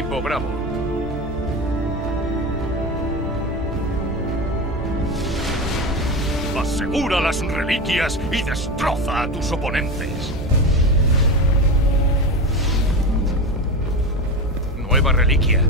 Equipo Bravo. Asegura las reliquias y destroza a tus oponentes. Nueva reliquia.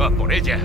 Va por ella.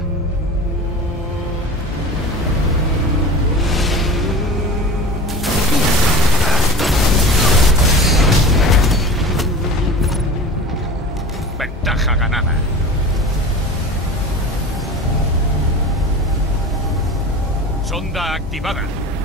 Sonda activada.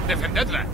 Defendedla.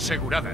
Asegurada.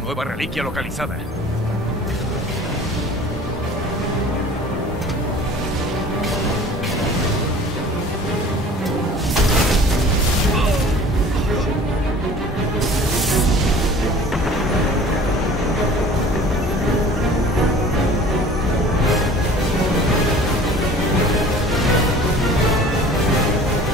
Nueva reliquia localizada.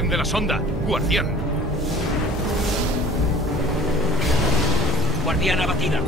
Defiende la sonda, guardián. Guardián abatida.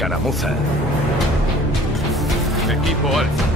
Escaramuza. Equipo Alfa.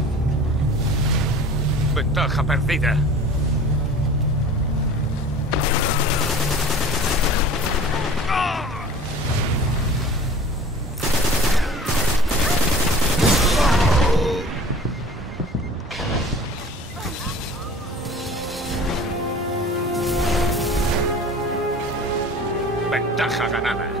Ventaja ganada.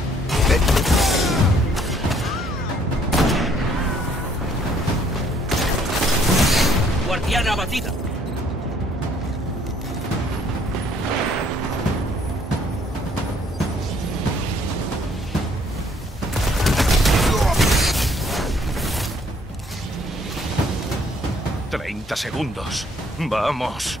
Segundos. Vamos.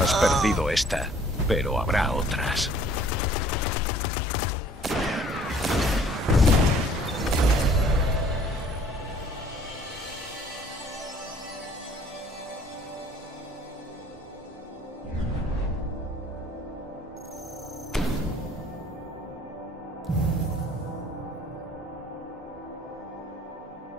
Has perdido esta, pero habrá otras.